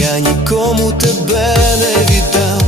Я нікому тебе не віддам,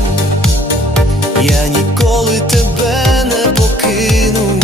я ніколи тебе не покину,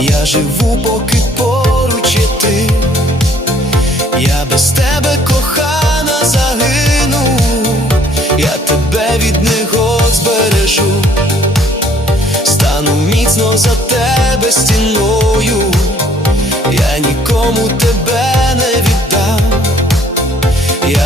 я живу, поки поруч є ти, я без тебе кохана загину, я тебе від негод збережу, стану міцно за тебе стіною,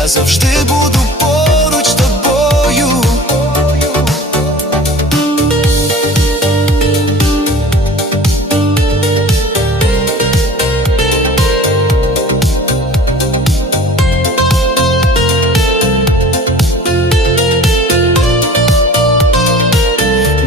Завжди буду поруч тобою.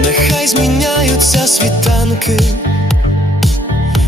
Нехай зміняються світанки,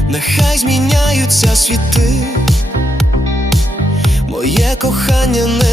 нехай зміняються світи. Моє кохання не